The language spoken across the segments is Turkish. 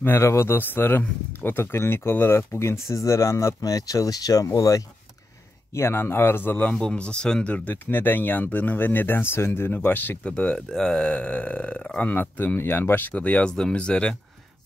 Merhaba dostlarım. Otoklinik olarak bugün sizlere anlatmaya çalışacağım olay yanan arıza lambamızı söndürdük. Neden yandığını ve neden söndüğünü başlıkta da e, anlattığım yani başlıkta da yazdığım üzere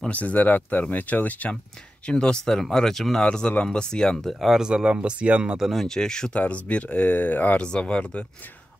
bunu sizlere aktarmaya çalışacağım. Şimdi dostlarım aracımın arıza lambası yandı. Arıza lambası yanmadan önce şu tarz bir e, arıza vardı.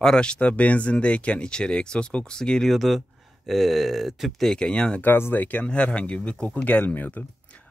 Araçta benzindeyken içeri egzoz kokusu geliyordu e, tüpteyken yani gazdayken herhangi bir koku gelmiyordu.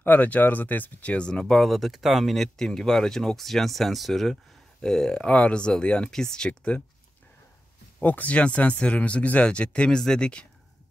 Aracı arıza tespit cihazına bağladık. Tahmin ettiğim gibi aracın oksijen sensörü e, arızalı yani pis çıktı. Oksijen sensörümüzü güzelce temizledik.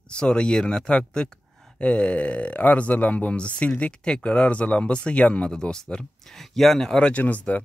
Sonra yerine taktık. E, arıza lambamızı sildik. Tekrar arıza lambası yanmadı dostlarım. Yani aracınızda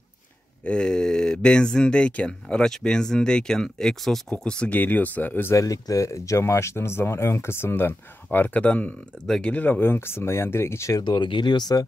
e, benzindeyken, araç benzindeyken egzoz kokusu geliyorsa, özellikle camı açtığınız zaman ön kısımdan, arkadan da gelir ama ön kısımda yani direkt içeri doğru geliyorsa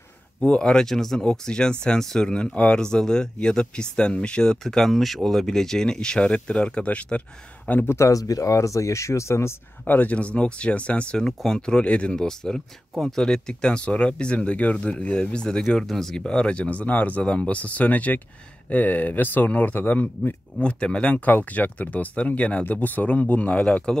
bu aracınızın oksijen sensörünün arızalı ya da pislenmiş ya da tıkanmış olabileceğine işarettir arkadaşlar. Hani bu tarz bir arıza yaşıyorsanız aracınızın oksijen sensörünü kontrol edin dostlarım. Kontrol ettikten sonra bizim de gördü, e, bizde de gördüğünüz gibi aracınızın arıza lambası sönecek e, ve sorun ortadan muhtemelen kalkacaktır dostlarım. Genelde bu sorun bununla alakalı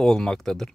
olmaktadır.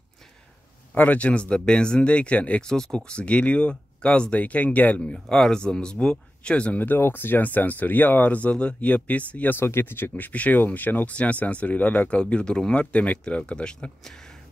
Aracınızda benzindeyken egzoz kokusu geliyor gazdayken gelmiyor. Arızamız bu. Çözümü de oksijen sensörü. Ya arızalı ya pis ya soketi çıkmış. Bir şey olmuş. Yani oksijen sensörüyle alakalı bir durum var demektir arkadaşlar.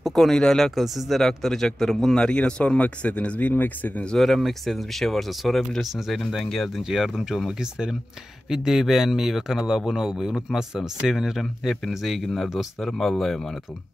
Bu konuyla alakalı sizlere aktaracaklarım bunlar. Yine sormak istediğiniz, bilmek istediğiniz, öğrenmek istediğiniz bir şey varsa sorabilirsiniz. Elimden geldiğince yardımcı olmak isterim. Videoyu beğenmeyi ve kanala abone olmayı unutmazsanız sevinirim. Hepinize iyi günler dostlarım. Allah'a emanet olun.